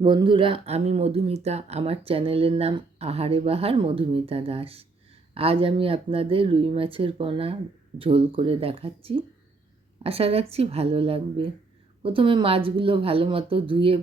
বন্ধুরা, আমি মধুমিতা। আমার চ্যানেলের নাম আহারে বাহার মধুমিতা দাস। আজ আমি আপনাদের রুই মাছের পোনা ঝোল করে দেখাচ্ছি। আশা রাখছি ভালো লাগবে। প্রথমে মাছগুলো ভালো মতো ধুয়ে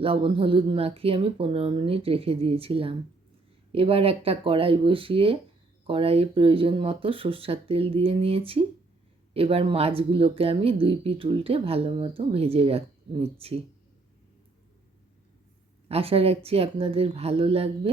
লবণ হলুদ মাখিয়ে আমি পনেরো মিনিট রেখে দিয়েছিলাম। এবার একটা কড়াই বসিয়ে, কড়াইয়ে প্রয়োজন মতো সর্ষার তেল দিয়ে নিয়েছি। এবার মাছগুলোকে আমি দুই পিঠ উল্টে ভালো মতো ভেজে রাখ, নিচ্ছি। আশা রাখছি আপনাদের ভালো লাগবে।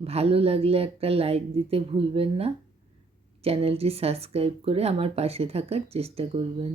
ভালো লাগলে একটা লাইক দিতে ভুলবেন না। চ্যানেলটি সাবস্ক্রাইব করে আমার পাশে থাকার চেষ্টা করবেন।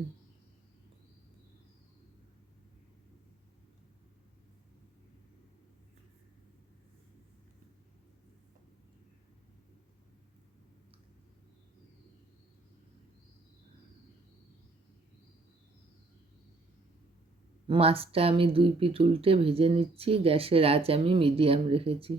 মাছটা আমি দুই পিঠ উল্টে ভেজে নিচ্ছি, গ্যাসের আঁচ আমি মিডিয়াম রেখেছি।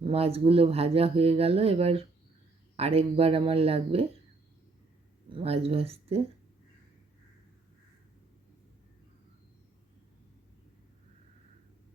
মাছগুলো ভাজা হয়ে গেল, এবার আরেকবার আমার লাগবে মাছ ভাজতে।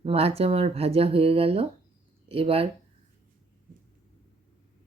মাছ আমার ভাজা হয়ে গেল। এবার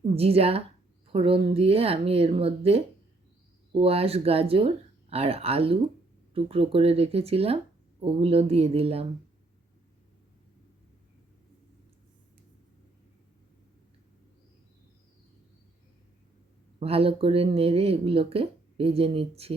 জিরা ফোড়ন দিয়ে আমি এর মধ্যে কোয়াশ, গাজর আর আলু টুকরো করে রেখেছিলাম, ওগুলো দিয়ে দিলাম। ভালো করে নেড়ে এগুলোকে ভেজে নিচ্ছি।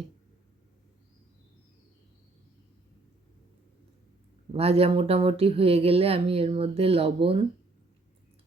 ভাজা মোটামুটি হয়ে গেলে আমি এর মধ্যে লবণ,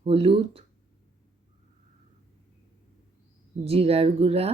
হলুদ, জিরার গুঁড়া,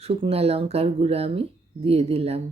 শুকনা লঙ্কার গুঁড়া আমি দিয়ে দিলাম।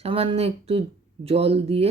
সামান্য একটু জল দিয়ে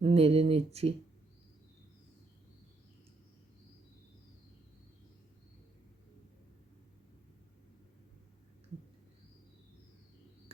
নেড়ে নিচ্ছি।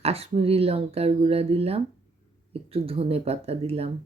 কাশ্মীরি লঙ্কার গুঁড়া দিলাম, একটু ধনে পাতা দিলাম।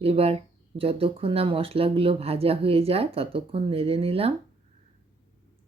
এবার যতক্ষণ না মশলাগুলো ভাজা হয়ে যায়, ততক্ষণ নেড়ে নিলাম।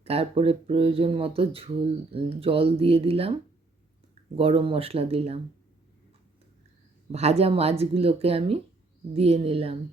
তারপরে প্রয়োজন মতো ঝোল, জল দিয়ে দিলাম, গরম মশলা দিলাম। ভাজা মাছগুলোকে আমি দিয়ে নিলাম।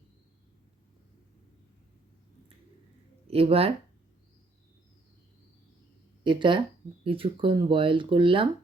এবার এটা কিছুক্ষণ বয়েল করলাম।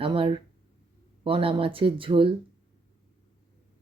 আমার পনা মাছের ঝোল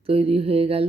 তৈরি হয়ে গেল।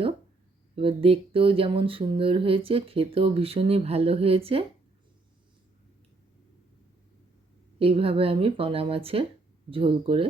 এবার দেখতেও যেমন সুন্দর হয়েছে, খেতেও ভীষণই ভালো হয়েছে। এইভাবে আমি পনা মাছের ঝোল করে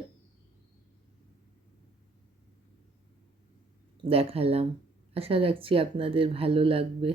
দেখালাম। আশা রাখছি আপনাদের ভালো লাগবে।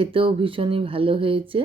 খেতেও ভীষণই ভালো হয়েছে।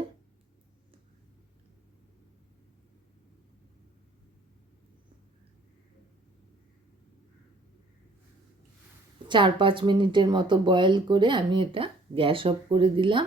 চার পাঁচ মিনিটের মতো বয়েল করে আমি এটা গ্যাস অফ করে দিলাম।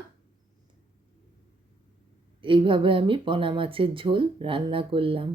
এইভাবে আমি পোনা মাছের ঝোল রান্না করলাম।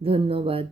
ধন্যবাদ।